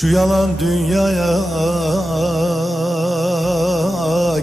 Şu yalan dünyaya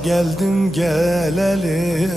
geldin geleli.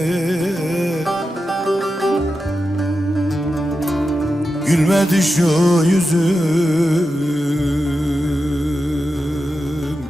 Gülmedi şu yüzüm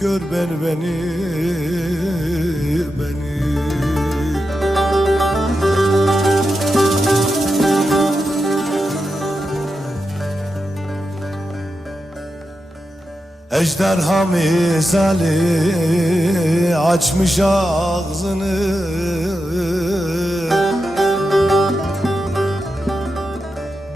Gör beni beni Ejderha misali açmış ağzını.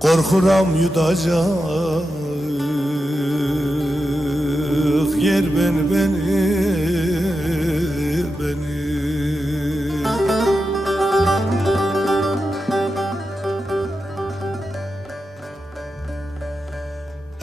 Korkuram yutacak yer beni beni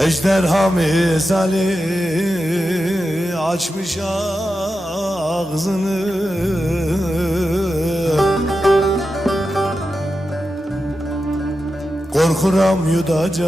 Ejderha misali açmış ağzını. Korkuram yutacak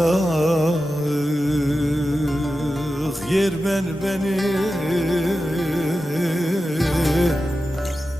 yer ben beni.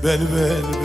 Beni beni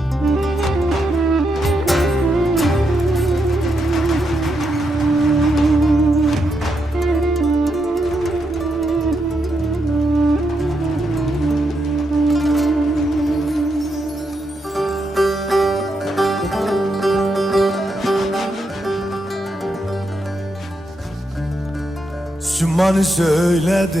Sümmani söyledi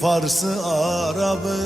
Fars'ı Arap'ı.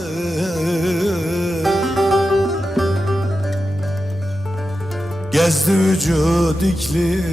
Gezdi vücut iklim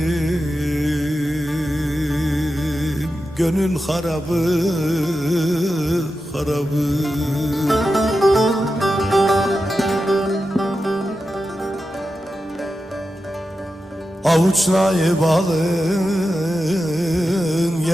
Gönül harabı harabı. Avuçlayı balın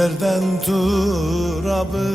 yerden turabı.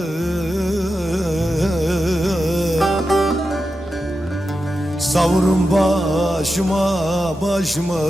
Savurun başıma başıma.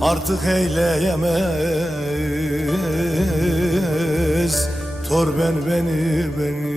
Artık eyleyemez Tor ben beni beni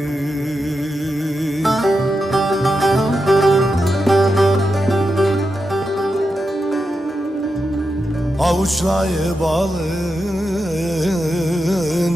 Avuçlayı balın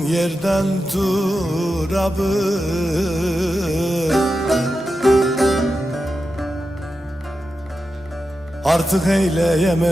yerden turabı. Artık eyleyemez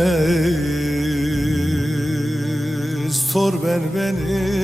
Sor ben beni.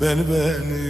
Beni beni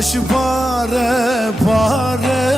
Başı pare pare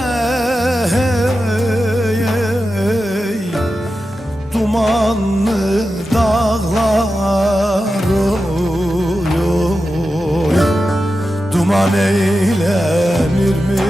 hey, hey. Dumanlı dağlar oy, oy. Duman eylenir mi?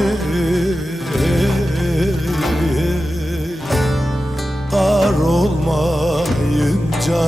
Kar olmayınca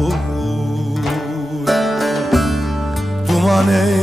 oy. Duman eylenir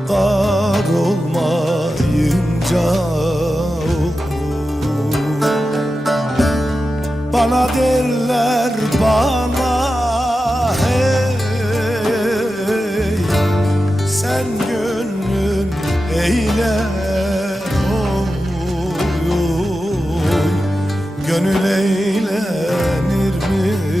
eğlenir mi?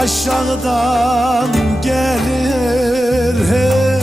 Bursa'dan gelir hey,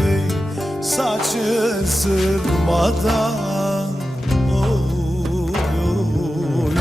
hey Saçı sırmadan oy, oy.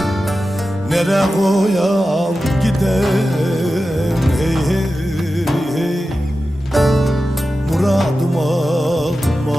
Nere koyam gidem hey hey hey Muradım almadan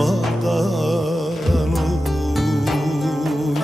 oy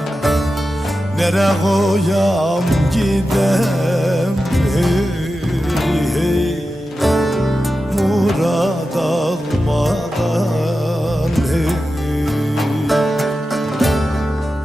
Nere koyam gidem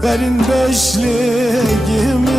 Verin beşliğimi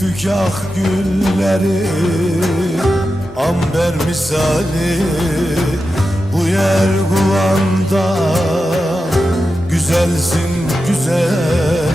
Zülfikah gülleri Amber misali Bu yer kuvanda Güzelsin güzel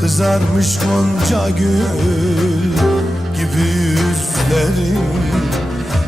Kızarmış gonca gül Gibi yüzlerin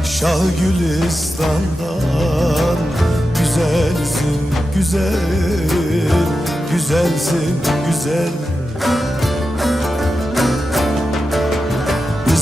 Şah Gülistan'dan Güzelsin güzel Güzelsin güzel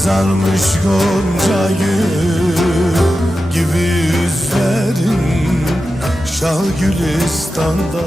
Kızarmış gonca gül gibi yüzlerin Şah Gülistan'da.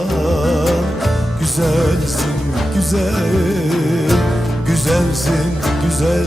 Güzelsin güzel Güzelsin güzel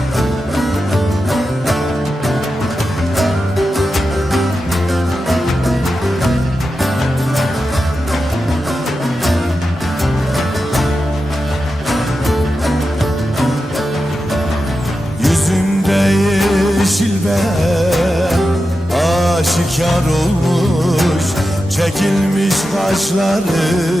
kaşları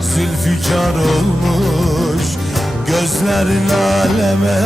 zülfikar olmuş Gözlerin aleme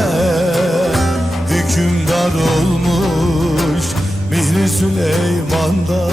hükümdar olmuş. Mihri Süleyman'dan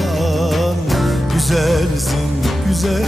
güzelsin güzel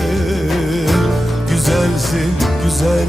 Güzelsin güzel.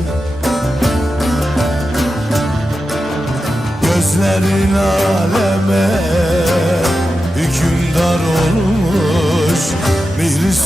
Gözlerin aleme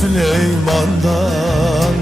Süleyman'dan.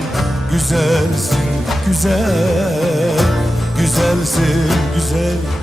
Güzelsin güzel. Güzelsin güzel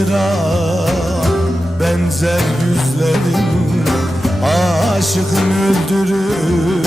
çayıra benzer yüzlerin Aşıkın öldürür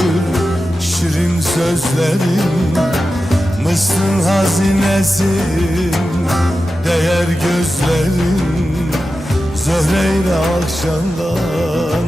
şirin sözlerin Mısır'ın hazinesin değer gözlerin. Zöhreyle akşamdan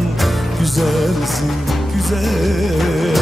güzelsin güzel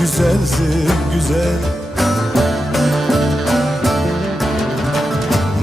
Güzelsin güzel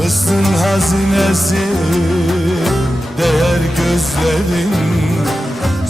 Mısır'ın hazinesi Değer gözlerin.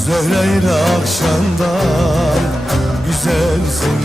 Zöhreyle akşamdan Güzelsin. güzel